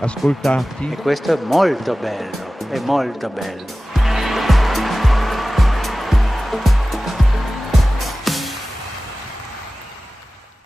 ascoltati. E questo è molto bello, è molto bello.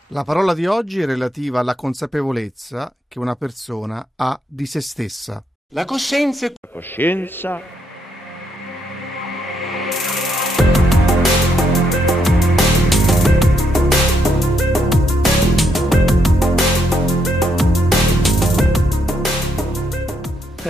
La parola di oggi è relativa alla consapevolezza che una persona ha di se stessa. La coscienza La coscienza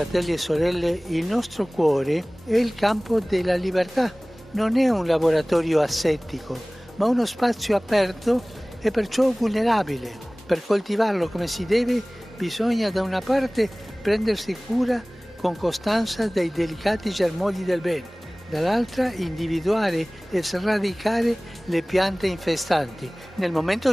Fratelli e sorelle, il nostro cuore è il campo della libertà. Non è un laboratorio assettico, ma uno spazio aperto e perciò vulnerabile. Per coltivarlo come si deve bisogna da una parte prendersi cura con costanza dei delicati germogli del bene, dall'altra individuare e sradicare le piante infestanti nel momento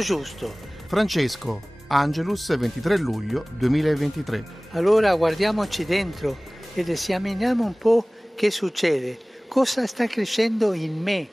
giusto. Francesco, Angelus, 23 luglio 2023. Allora guardiamoci dentro ed esaminiamo un po' che succede, cosa sta crescendo in me,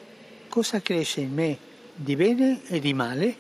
cosa cresce in me, di bene e di male.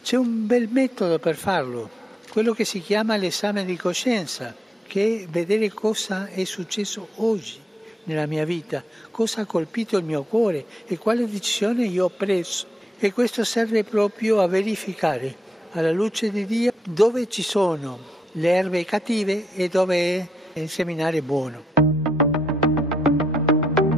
C'è un bel metodo per farlo, quello che si chiama l'esame di coscienza, che è vedere cosa è successo oggi nella mia vita, cosa ha colpito il mio cuore e quale decisione io ho preso. E questo serve proprio a verificare alla luce di Dio dove ci sono le erbe cattive e dove è il seminare buono.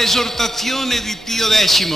dall'esortazione di Pio X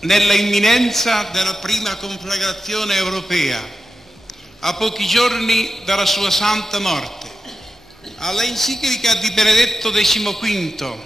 nella imminenza della prima conflagrazione europea, a pochi giorni dalla sua santa morte, alla enciclica di Benedetto XV,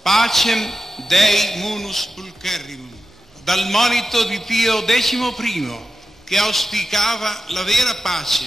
Pacem Dei Munus Pulcherrimum, dal monito di Pio XI che auspicava la vera pace,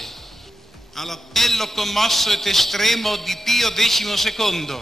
all'appello commosso ed estremo di Pio XII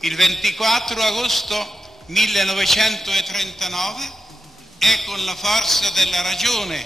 il 24 agosto 1939 è con la forza della ragione,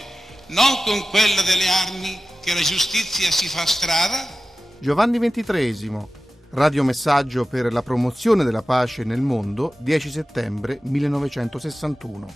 non con quella delle armi, che la giustizia si fa strada? Giovanni XXIII, radiomessaggio per la promozione della pace nel mondo, 10 settembre 1961.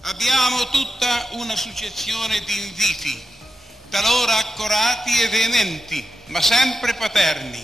Abbiamo tutta una successione di inviti, talora accorati e veementi, ma sempre paterni,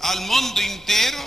al mondo intero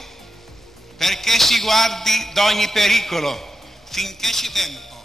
perché si guardi d'ogni pericolo finché c'è tempo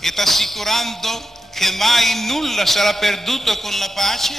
ed assicurando che mai nulla sarà perduto con la pace,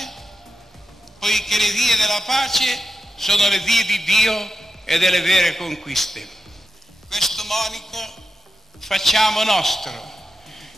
poiché le vie della pace sono le vie di Dio e delle vere conquiste. Questo monico facciamo nostro,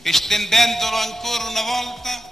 estendendolo ancora una volta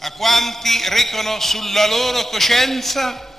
a quanti recano sulla loro coscienza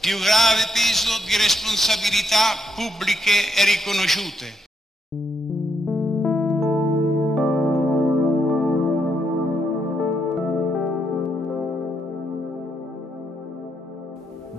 più grave peso di responsabilità pubbliche e riconosciute.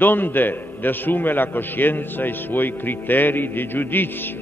Donde assume la coscienza i suoi criteri di giudizio,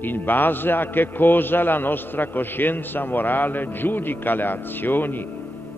in base a che cosa la nostra coscienza morale giudica le azioni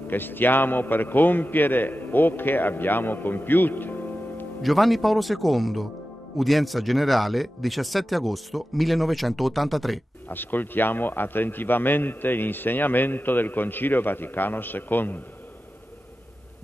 che stiamo per compiere o che abbiamo compiuto. Giovanni Paolo II, udienza generale, 17 agosto 1983. Ascoltiamo attentivamente l'insegnamento del Concilio Vaticano II.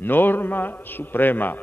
Norma suprema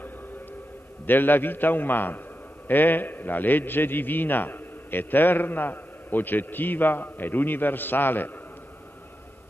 della vita umana è la legge divina, eterna, oggettiva ed universale,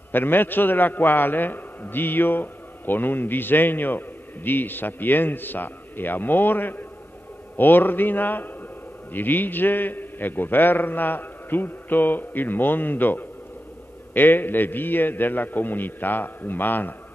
per mezzo della quale Dio, con un disegno di sapienza e amore, ordina, dirige e governa tutto il mondo e le vie della comunità umana.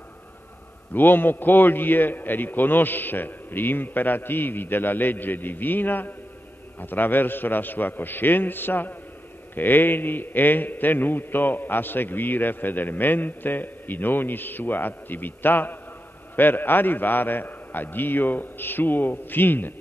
L'uomo coglie e riconosce gli imperativi della legge divina attraverso la sua coscienza che egli è tenuto a seguire fedelmente in ogni sua attività per arrivare a Dio suo fine.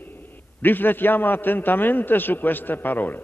Riflettiamo attentamente su queste parole,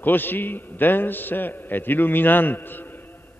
così dense ed illuminanti.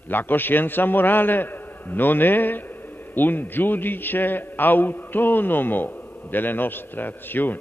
La coscienza morale non è un giudice autonomo delle nostre azioni.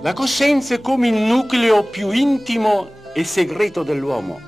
La coscienza è come il nucleo più intimo e segreto dell'uomo.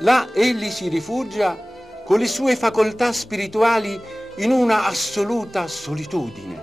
Là egli si rifugia con le sue facoltà spirituali in una assoluta solitudine,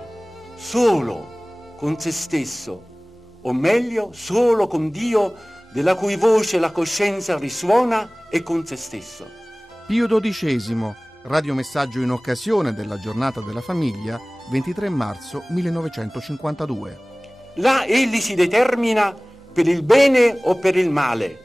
solo con se stesso, o meglio solo con Dio della cui voce la coscienza risuona e con se stesso. Pio XII, radiomessaggio in occasione della giornata della famiglia, 23 marzo 1952. Là egli si determina per il bene o per il male.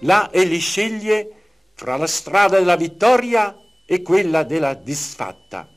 Là egli sceglie fra la strada della vittoria e quella della disfatta.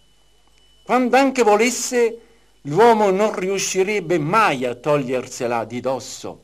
Quando anche volesse, l'uomo non riuscirebbe mai a togliersela di dosso.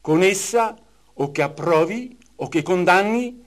Con essa, o che approvi o che condanni,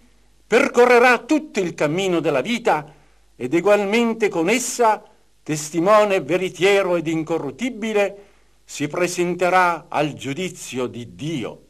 percorrerà tutto il cammino della vita ed egualmente con essa, testimone veritiero ed incorruttibile, si presenterà al giudizio di Dio.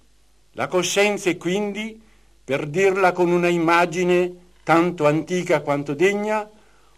La coscienza è quindi, per dirla con una immagine tanto antica quanto degna,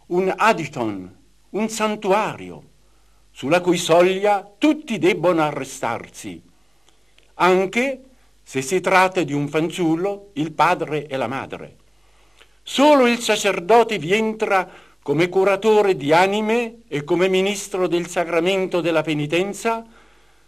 un aditon, un santuario, sulla cui soglia tutti debbono arrestarsi, anche se si tratta di un fanciullo, il padre e la madre. Solo il sacerdote vi entra come curatore di anime e come ministro del sacramento della penitenza,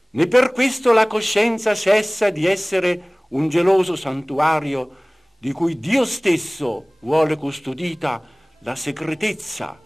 né per questo la coscienza cessa di essere un geloso santuario di cui Dio stesso vuole custodita la segretezza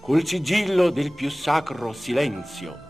col sigillo del più sacro silenzio.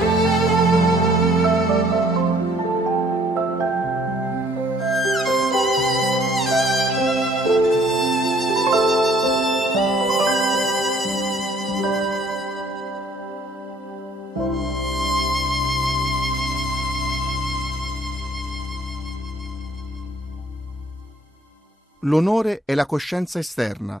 L'onore è la coscienza esterna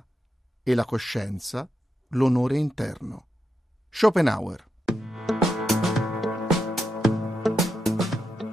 e la coscienza l'onore interno. Schopenhauer.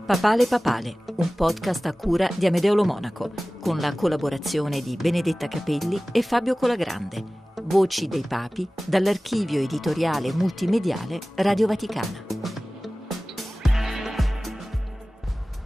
Papale Papale, un podcast a cura di Amedeo Lo Monaco, con la collaborazione di Benedetta Capelli e Fabio Colagrande. Voci dei Papi dall'archivio editoriale multimediale Radio Vaticana.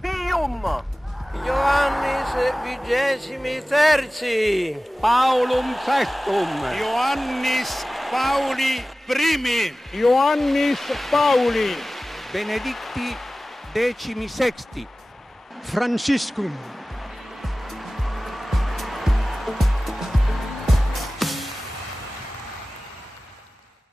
Pium! Ioannis vigesimi terzi. Paulum sextum. Ioannis Pauli primi. Ioannis Pauli. Benedicti decimi sexti. Franciscum.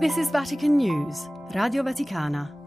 This is Vatican News, Radio Vaticana.